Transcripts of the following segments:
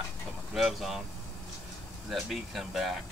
Put my gloves on. That bee come back.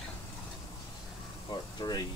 Part three.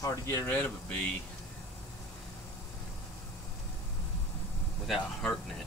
Hard to get rid of a bee without hurting it.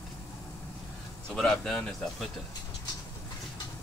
So what I've done is I put the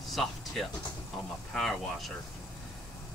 soft tip on my power washer.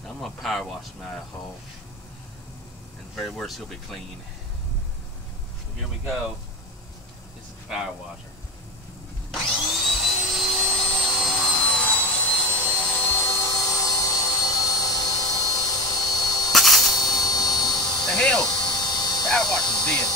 Now I'm gonna power wash my hole. And the very worst he'll be clean. So here we go. This is the power washer. The hell? Power is dead.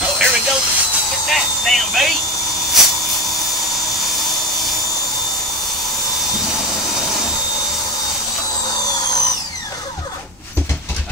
Oh, here we go. Get that damn bait.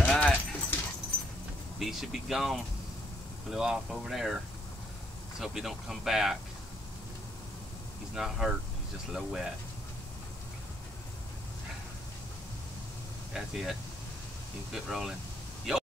Alright. Should be gone. Flew off over there. Let's hope he don't come back. He's not hurt. He's just a little wet. That's it. You can quit rolling.